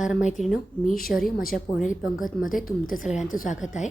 तर मैत्रिणी मी शरी माझ्या पुणेरी पंगतमध्ये तुमचं सगळ्यांचं स्वागत आहे.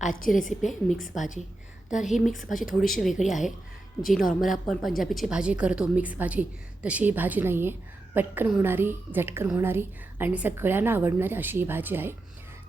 आजची रेसिपी आहे मिक्स भाजी. तर ही मिक्स भाजी थोडीशी वेगळी आहे. जी नॉर्मल आपण पंजाबीची भाजी करतो मिक्स भाजी तशी ही भाजी नाही आहे पटकन होणारी झटकन होणारी आणि सगळ्यांना आवडणारी अशी ही भाजी आहे.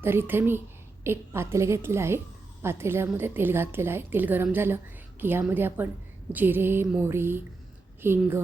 तर इथे मी एक पातेलं घेतलेलं आहे. पातेल्यामध्ये तेल घातलेलं आहे. तेल गरम झालं की यामध्ये आपण जिरे मोहरी हिंग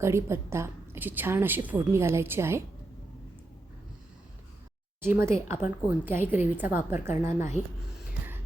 कढीपत्ता याची छान अशी फोडणी घालायची आहे. भाजीमध्ये आपण कोणत्याही ग्रेव्हीचा वापर करणार नाही.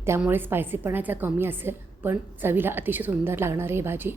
त्यामुळे स्पायसीपणाचा कमी असेल पण चवीला अतिशय सुंदर लागणारी ही भाजी.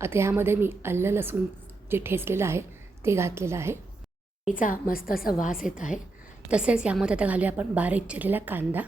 आता ह्यामध्ये मी अल्ल लसूण जे ठेचलेलं आहे ते घातलेलं आहे. भाजीचा मस्त असा वास येत आहे. तसेच यामध्ये आता घालूया आपण बारीक चिरलेला कांदा.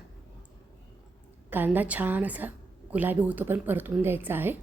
कांदा छान असा गुलाबी होतो पण परतून द्यायचा आहे.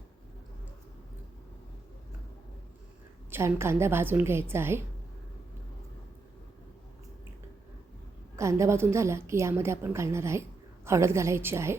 छान कांदा भाजून घ्यायचा आहे. कांदा भाजून झाला की यामध्ये आपण घालणार आहे हळद घालायची आहे.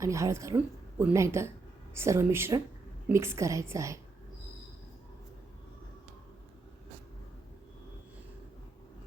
आणि हळद घालून पुन्हा एकदा सर्व मिश्रण मिक्स करायचं आहे.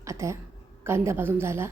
आता कांदा भाजून झाला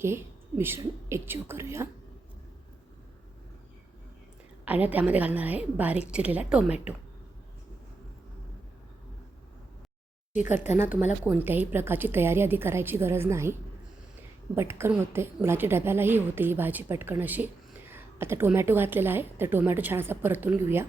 की मिश्रण एकजीव करूया. आणि त्यामध्ये घालणार आहे बारीक चिरलेला टोमॅटो. जे करताना तुम्हाला कोणत्याही प्रकारची तयारी आधी करायची गरज नाही. पटकन होते. मुलाच्या डब्यालाही होते ही भाजी पटकन अशी. आता टोमॅटो घातलेला आहे. तर टोमॅटो छान असा परतून घेऊया.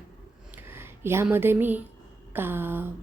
ह्यामध्ये मी का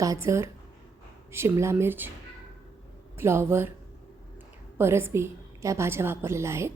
गाजर शिमला मिर्च फ्लॉवर परसबी या भाज्या वापरलेल्या आहेत.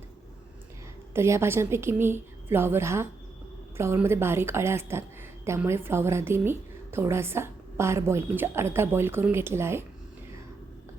तर या भाज्यांपैकी मी फ्लॉवर हा फ्लॉवरमध्ये बारीक अळ्या असतात. त्यामुळे फ्लॉवर आधी मी थोडासा पार बॉईल म्हणजे अर्धा बॉईल करून घेतलेला आहे.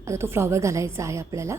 आता तो फ्लॉवर घालायचा आहे आपल्याला.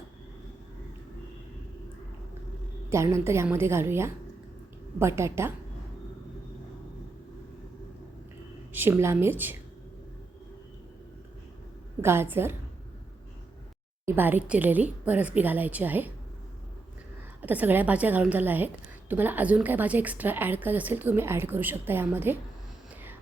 त्यानंतर यामध्ये घालूया बटाटा शिमला मिर्च गाजर बारीक चिरलेली परसबी घालायची आहे. आता सगळ्या भाज्या घालून झाल्या आहेत. तुम्हाला अजून काय भाज्या एक्स्ट्रा ॲड करायचं असेल तर तुम्ही ॲड करू शकता यामध्ये.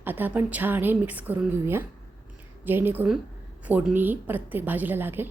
आता आपण छान हे मिक्स करून घेऊया. जेणेकरून फोडणीही प्रत्येक भाजीला लागेल.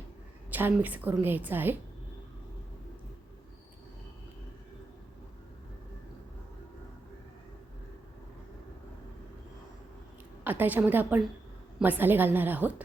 छान मिक्स करून घ्यायचं आहे. आता याच्यामध्ये आपण मसाले घालणार आहोत.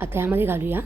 आता यामध्ये घालूया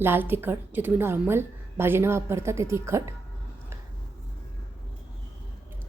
लाल तिखट जे तुम्ही नॉर्मल भाजीनं वापरता ते तिखट.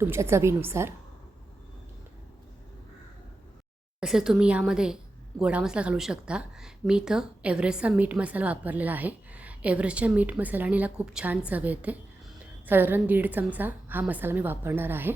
तुमच्या चवीनुसार. तसेच तुम्ही यामध्ये गोडा मसाला घालू शकता. मी इथं एव्हरेस्टचा मीठ मसाला वापरलेला आहे. एव्हरेस्टच्या मीठ मसाल्यानेला खूप छान चव येते. साधारण दीड चमचा हा मसाला मी वापरणार आहे.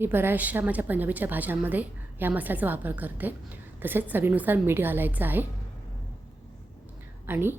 मी बऱ्याचशा माझ्या पंजाबीच्या भाज्यांमध्ये या मसाल्याचा वापर करते. तसेच चवीनुसार मीठ घालायचं आहे. आणि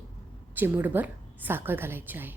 चिमूटभर साखर घालायची आहे.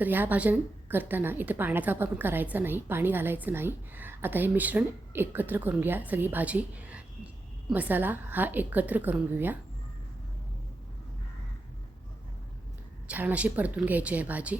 तर ह्या भाज्या करताना इथे पाण्याचा वापर पण करायचा नाही पाणी घालायचं नाही. आता हे मिश्रण एकत्र करून घ्या. सगळी भाजी मसाला हा एकत्र करून घेऊया. छान अशी परतून घ्यायची आहे भाजी.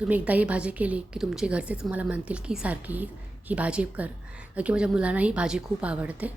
तुम्ही एकदा ही भाजी केली की तुमचे घरचे तुम्हाला म्हणतील की सारखी ही भाजी कर. की माझ्या मुलांना ही भाजी खूप आवडते.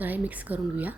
तर हे मिक्स करून घेऊया.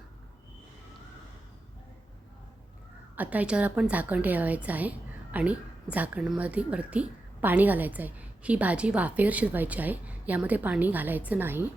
आता याच्यावर आपण झाकण ठेवायचं आहे आणि झाकणमध्ये वरती पाणी घालायचं आहे. ही भाजी वाफेवर शिजवायची आहे. यामध्ये पाणी घालायचं नाही.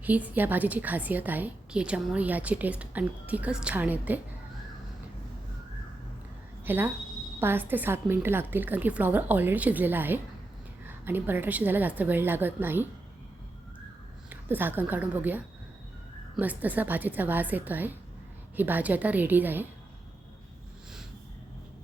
हीच या भाजीची खासियत आहे की याच्यामुळे याची टेस्ट आणखीकच छान येते. ह्याला पाच ते सात मिनटं लागतील कारण की फ्लॉवर ऑलरेडी शिजलेला आहे आणि बटाटा शिजायला जास्त वेळ लागत नाही. तर झाकण काढून बघूया. मस्त असा भाजीचा वास येतो आहे. ही भाजी आता रेडीच आहे.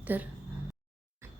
तर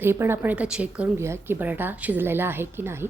तरी पण आपण एकदा चेक करून घेऊया की बटाटा शिजलेला आहे की नाही.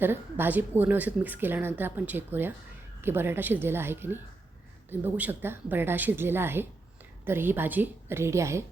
तर भाजी पूर्ण व्यवस्थित मिक्स केल्यानंतर आपण चेक करूया. की बटाटा शिजलेला आहे की नाही? तुम्ही बघू शकता बटाटा शिजलेला आहे. तर ही भाजी रेडी आहे.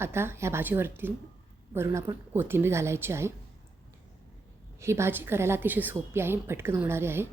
आता ह्या भाजीवरती वरून आपण कोथिंबीर घालायची आहे. ही भाजी करायला अतिशय सोपी आहे पटकन होणारी आहे.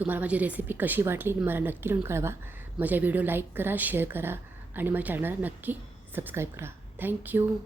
तुम्हाला माझी रेसिपी कशी वाटली मला नक्की लिहून कळवा. माझ्या व्हिडिओ लाईक करा शेअर करा आणि माझ्या चॅनलला नक्की सबस्क्राईब करा. थँक्यू